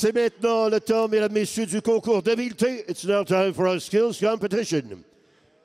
C'est maintenant le temps, mesdames, messieurs, du concours d'habileté. It's now time for our skills competition.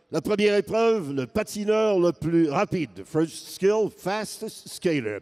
La première épreuve, le patineur le plus rapide. First skill, fastest skater.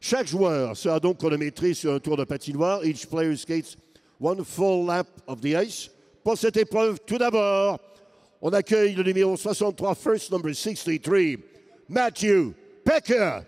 Chaque joueur sera donc chronométré sur un tour de patinoire. Each player skates one full lap of the ice. Pour cette épreuve, tout d'abord, on accueille le numéro 63, first number 63, Matthew Pecker.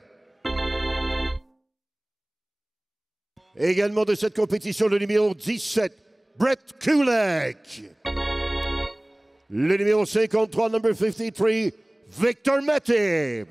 Également de cette compétition, le numéro 17, Brett Kulak. Le numéro 53, number 53, Victor Mette. Et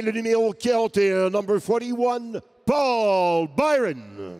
le numéro 41, number 41, Paul Byron.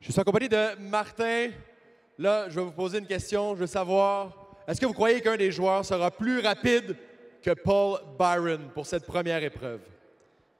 Je suis en compagnie de Martin. Là, je vais vous poser une question. Je veux savoir, est-ce que vous croyez qu'un des joueurs sera plus rapide que Paul Byron pour cette première épreuve?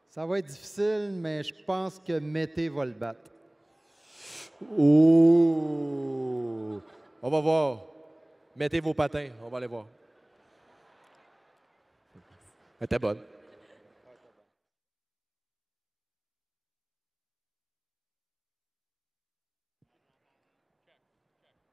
Ça va être difficile, mais je pense que Mété va le battre. Oh! On va voir. Mettez vos patins. On va aller voir. Elle était bonne.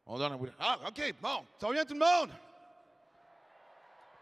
On donne un bout. Ah, OK, bon. Ça bien tout le monde?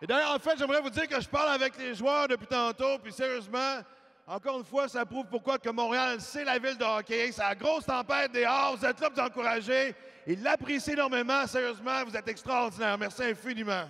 Et d'ailleurs, en fait, j'aimerais vous dire que je parle avec les joueurs depuis tantôt, puis sérieusement, encore une fois, ça prouve pourquoi que Montréal, c'est la ville de hockey. C'est la grosse tempête des dehors. Vous êtes là pour vous encourager. Ils l'apprécient énormément. Sérieusement, vous êtes extraordinaire. Merci infiniment.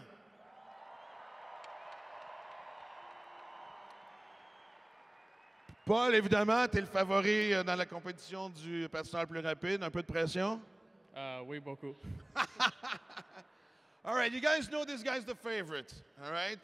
Paul, évidemment, tu es le favori euh, dans la compétition du personnel plus rapide. Un peu de pression? Uh, oui, beaucoup. All right, you guys know this guy's the favorite, all right?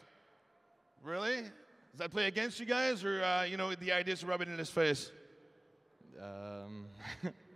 Really? Does that play against you guys, or, uh, you know, the idea is to rub it in his face? Um,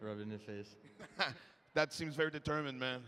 rub it in his face. that seems very determined, man.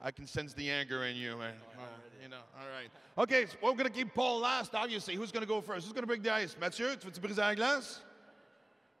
I can sense the anger in you, man. Uh, you know, all right. Okay, so we're going to keep Paul last, obviously. Who's going to go first? Who's going to break the ice? Mathieu, tu veux-tu briser la glace?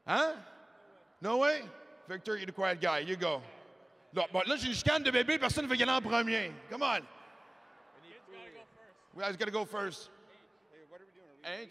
Huh? No way? Victor, you're the quiet guy. You go. Là, bon, là j'ai une chicane de bébé, personne ne veut y aller en premier. Come on. You guys got to go first. Hey, what are we doing? Are we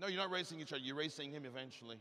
No, you're not racing each other. You're racing him eventually.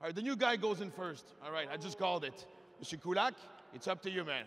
All right, the new guy goes in first. All right, I just called it. Mr. Kulak, it's up to you, man.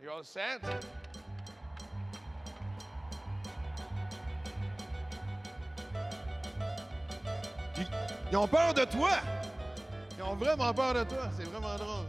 You're all set? Ils ont peur de toi. Ils ont vraiment peur de toi. C'est vraiment drôle.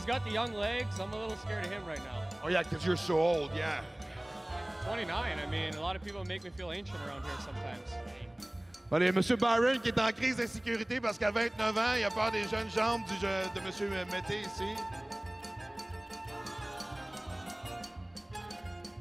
He's got the young legs. I'm a little scared of him right now. Oh, yeah, because you're so old, yeah. 29. I mean, a lot of people make me feel ancient around here sometimes. Allez, M. Byron qui est en crise d'insécurité parce qu'à 29 ans, il a peur des jeunes jambes du, de M. Mété ici.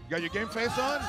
You got your game face on?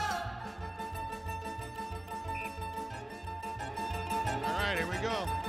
All right, here we go.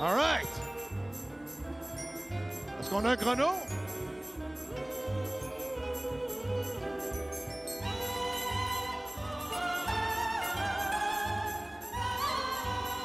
All right. Est-ce qu'on a un chrono?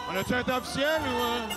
On a-tu un temps officiel ou... euh?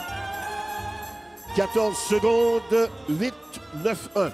14 secondes, 8, 9, 1.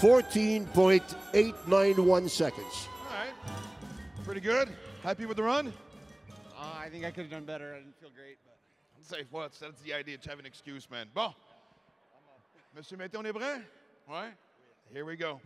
14.891 seconds. All right. Pretty good. Happy with the run? Uh, I think I could have done better. I didn't feel great, but Say what? That's the idea to have an excuse, man. Bon. Monsieur Mété, on est prêt? Ouais? Here we go.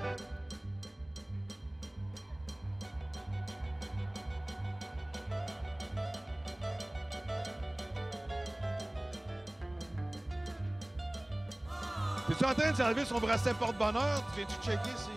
T'es-tu en train de s'enlever son bracelet porte-bonheur? Tu viens-tu checker si...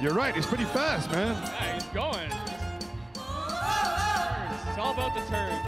You're right. It's pretty fast, man. Yeah, he's going. It's all about the turn.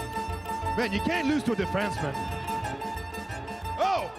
Man, you can't lose to a defenseman. Oh!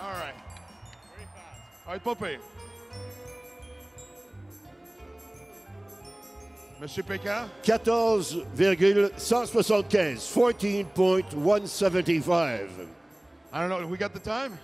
All right. Very fast. All right, pas pire. Monsieur Pékin? 14,175. 14.175. I don't know. We got the time?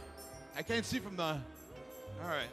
I can't see from the. All right.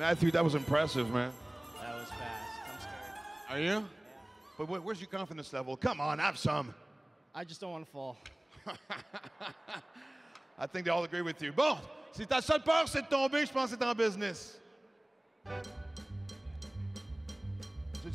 Matthew, that was impressive, man. That was fast. I'm scared. Are you? But wh- where's your confidence level? Come on, have some. I just don't want to fall. I think they all agree with you. Bon, si ta seule peur c'est de tomber, je pense que c'est en business.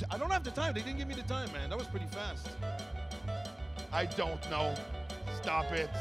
I don't have the time. They didn't give me the time, man. That was pretty fast. I don't know. Stop it.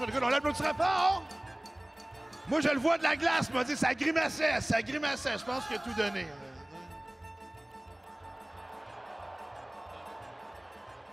On l'applaudira fort. Moi, je le vois de la glace. m'a dit ça grimaçait, ça grimaçait. Je pense qu'il a tout donné.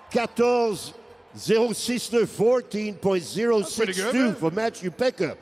14 062 pretty good, man. 14.062 for Matthew Pecker.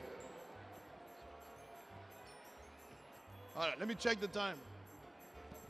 All right, let me check the time.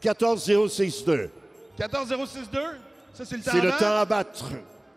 14 062. 14.062. Ça, c'est le temps C'est le avant? temps à battre?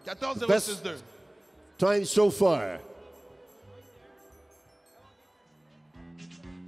14.062. Time so far.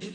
Do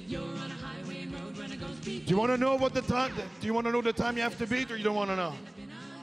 you want to know what the time? Do you want to know the time you have to beat, or you don't want to know?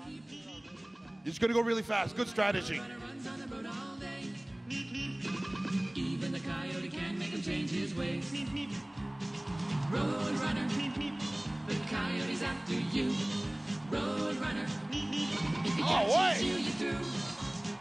You're just gonna go really fast. Good strategy.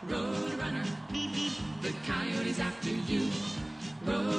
Oh, ouais!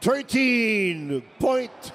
Thirteen point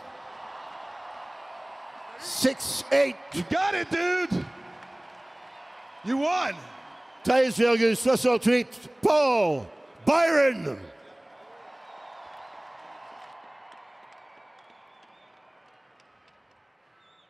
six eight. You got it, dude. You won. 13,68. Paul Byron.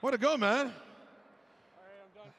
Way to go, man.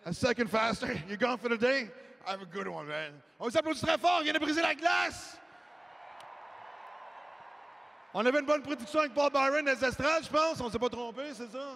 A second faster. You're gone for the day? Have a good one, man. On vous applaudit très fort. Il vient de briser la glace. On avait une bonne prédiction avec Paul Byron des estrades, je pense. On s'est pas trompé, c'est ça?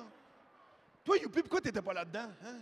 Toi, Youpi, pourquoi t'étais pas là-dedans? Hein?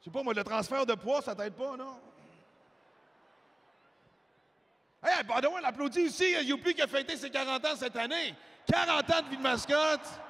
Je sais pas, moi, le transfert de poids, ça t'aide pas, non? Hey, pardon, on applaudit ici Youpi qui a fêté ses 40 ans cette année. 40 ans de vie de mascotte.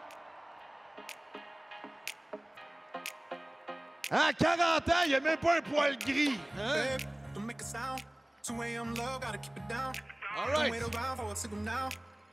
Hein, 40 ans, il n'y a même pas un poil gris. Hein? Don't make a sound. 2 a.m. low, gotta keep it down. All Don't right. wait around for a signal now.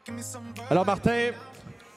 Give me some buzz. Alors, Martin,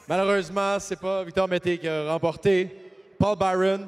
malheureusement, c'est pas Victor Mété qui a remporté. Paul Byron,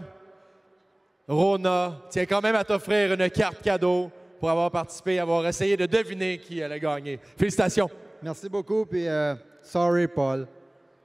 Rona tient quand même à t'offrir une carte cadeau pour avoir participé, avoir essayé de deviner qui allait gagner. Félicitations. Merci beaucoup, puis euh, sorry, Paul.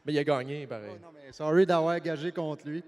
Mais il a gagné, pareil. Non, mais sorry d'avoir gagé contre lui.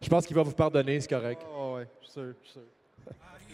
Je pense qu'il va vous pardonner, c'est correct. Oh, ouais, je suis sûr, je suis sûr.